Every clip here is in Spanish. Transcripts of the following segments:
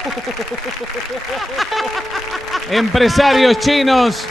Empresarios chinos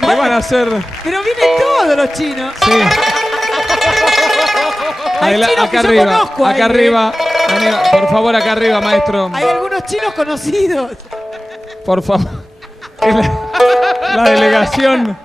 que van a hacer. Pero vienen todos los chinos. Sí. Hay Adela- chinos acá que yo arriba, conozco acá ¿eh? arriba. Aníbal, Por favor, acá arriba, maestro. Hay algunos chinos conocidos. Por favor. Es La, la delegación.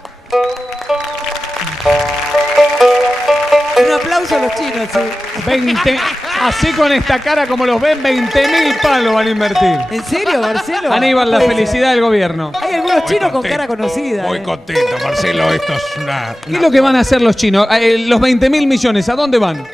Un aplauso a los chinos, sí. 20. Así con esta cara como los ven, 20 mil palos van a invertir. ¿En serio, Marcelo? Aníbal, la Puede ser. felicidad del gobierno. Hay algunos chinos con contento. cara conocida. Muy ¿eh? contento, Marcelo. Esto es una. ¿Qué es lo que van a hacer los chinos? Eh, los 20 mil millones, ¿a dónde van?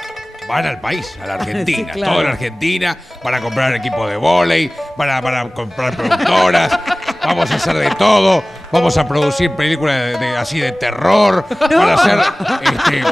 Van al país, a la Argentina. Sí, claro. Toda la Argentina para comprar equipos de vóley, para, para comprar productoras. Vamos a hacer de todo. Vamos a producir películas de, de- así de terror. Van a hacer. Este,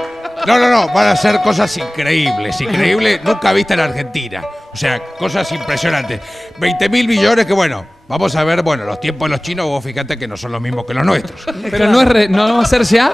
no, no, no. Van a hacer cosas increíbles. Increíbles. Nunca vistas en Argentina. O sea, cosas impresionantes. 20 mil millones que, bueno. Vamos a ver, bueno, los tiempos de los chinos, vos fíjate que no son los mismos que los nuestros. Pero no, es re- no va a ser ya.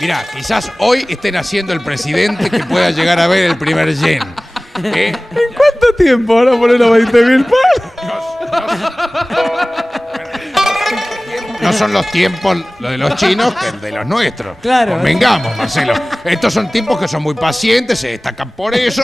Mirá, quizás hoy estén haciendo el presidente que pueda llegar a ver el primer yen. ¿Eh? ¿En cuánto tiempo van a poner los 20 mil palos? No son los tiempos lo de los chinos que de los nuestros. Claro. Convengamos, Marcelo. Estos son tipos que son muy pacientes, se destacan por eso.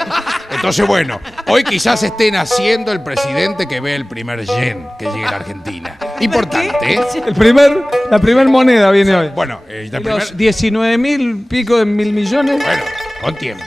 Entonces, bueno, hoy quizás estén haciendo el presidente que ve el primer yen que llegue a la Argentina. Importante, ¿eh? El primer, la primer moneda viene hoy. Bueno, eh, Y la primer- Los 19 mil pico de mil millones. Bueno, con tiempo.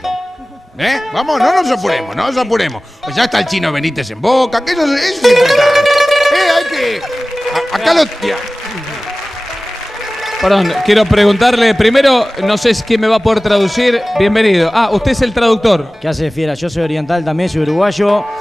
¿Eh? Vamos, no nos apuremos, no nos apuremos. Pues ya está el chino Benítez en boca, que eso, es- eso es importante. Eh, hay que. a- acá lo. Perdón, quiero preguntarle primero, no sé si quién me va a poder traducir. Bienvenido. Ah, usted es el traductor. ¿Qué hace, fiera? Yo soy oriental también, soy uruguayo.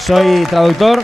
Soy traductor.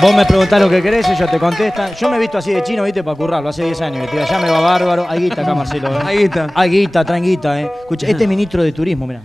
Vos me preguntás lo que querés, ellos te contestan. Yo me he visto así de chino, viste, para currarlo. Hace 10 años estoy allá, me va bárbaro. Hay guita acá, Marcelo. ¿eh? Ahí está. Hay guita, traen guita, ¿eh? Escucha, este es ministro de turismo, mirá.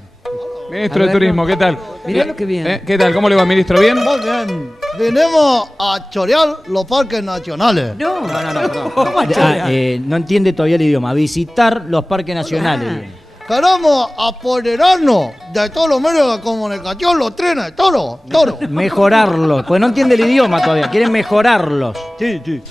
Ministro de Turismo, no. ¿qué tal? Mirá Eh, lo que viene. eh, ¿Qué tal? ¿Cómo le va, ministro? ¿Bien? Muy bien. Venimos a chorear los parques nacionales. No, No, no, no, perdón. ¿Cómo a Ah, eh, no entiende todavía el idioma. Visitar los parques nacionales. Queremos apoderarnos de todos los medios de comunicación, los trenes, todo, todo. Mejorarlos. Pues no entiende el idioma todavía. Quieren mejorarlos. Sí, sí.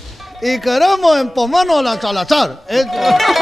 Y queremos empomarnos a la Salazar. Eso.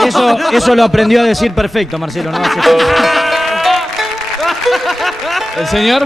Eso, eso lo aprendió a decir perfecto, Marcelo. No hace falta. ¿El señor?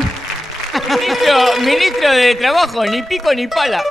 Ministro, ministro de Trabajo, ni pico ni pala.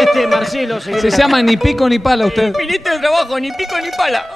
Este Marcelo, Se la- llama ni pico ni pala usted. Ministro de Trabajo, ni pico ni pala.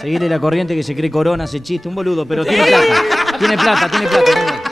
seguile la corriente que se cree corona, hace chiste, un boludo, pero tiene plata. Tiene plata, tiene plata. tiene plata.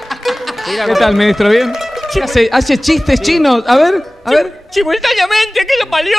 Seguí la ¿Qué corriente. tal, ministro? ¿Bien? ¿Qué hace, hace chistes chinos? A ver, a ver. Simultáneamente, ¿qué lo palió?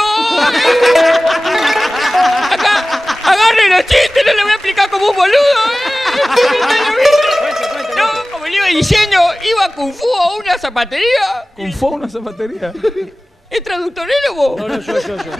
Acá, agarre los chistes, no le voy a explicar como un boludo. ¿eh? Simultáneamente. No, como le iba diciendo, iba Kung Fu a una zapatería. Kung Fu, una zapatería. ¿Es traductorero vos? No, no, yo, yo, yo.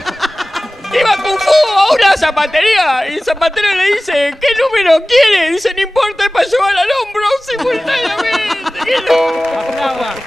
Iba Kung Fu a una zapatería y el zapatero le dice, ¿qué número quiere? Dice, no importa, es para llevar al hombro simultáneamente. ¿Qué Aplaudan.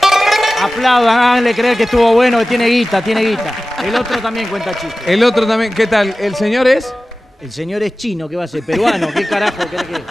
Aplaudan, háganle creer que estuvo bueno, que tiene guita, tiene guita. El otro también cuenta chistes. El otro también, ¿qué tal? ¿El señor es? El señor es chino, ¿qué va a ser? Peruano, ¿qué carajo crees que es?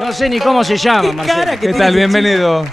No sé ni cómo se llama, ¿Qué Marcelo. cara que ¿Qué tal? Bienvenido.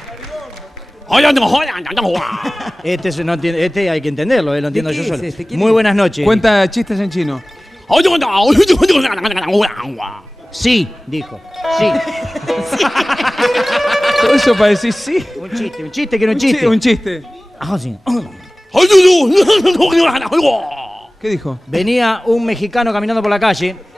Este, se- no entiende- este hay que entenderlo, eh, lo entiendo qué yo es solo. este? ¿Quién Muy es? buenas noches. Cuenta chistes en chino. Sí, dijo. Sí. Todo eso para decir sí. Un chiste, un chiste que no Un un chiste. chiste. Un chiste. Ah, sí. ¿Qué dijo? Venía un mexicano caminando por la calle.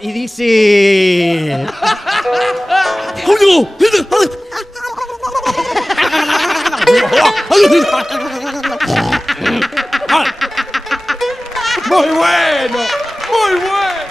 Y dice. Muy bueno. Muy bueno.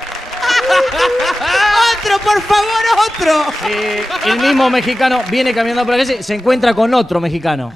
¡Otro, por favor, otro! eh, el mismo mexicano viene caminando por la calle, se encuentra con otro mexicano.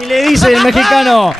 Y le dice el mexicano,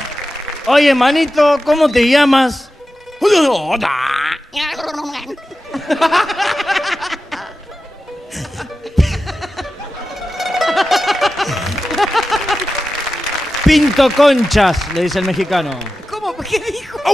Oye, manito, ¿cómo te llamas? Pinto conchas, le dice el mexicano. ¿Cómo? ¿Qué dijo?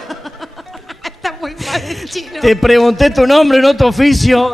Te pregunté tu nombre, no tu oficio.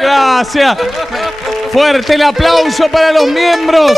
Gracias. Fuerte el aplauso para los miembros.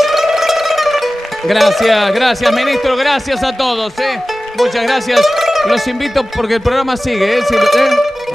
Gracias, gracias, ministro. Gracias a todos. ¿eh? Muchas gracias. Los invito porque el programa sigue. ¿eh? Si ¿eh?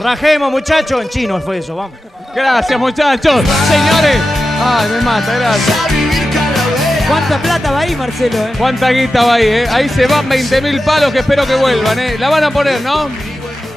Rajemos, muchacho. En chino fue eso, vamos. Gracias, muchachos. Señores. Ay, me mata, gracias. ¿Cuánta plata va ahí, Marcelo? eh? ¿Cuánta guita va ahí, eh? Ahí se van 20 mil palos que espero que vuelvan, eh. La van a poner, ¿no?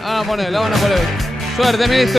La van a poner, van a poner. Suerte, ministro.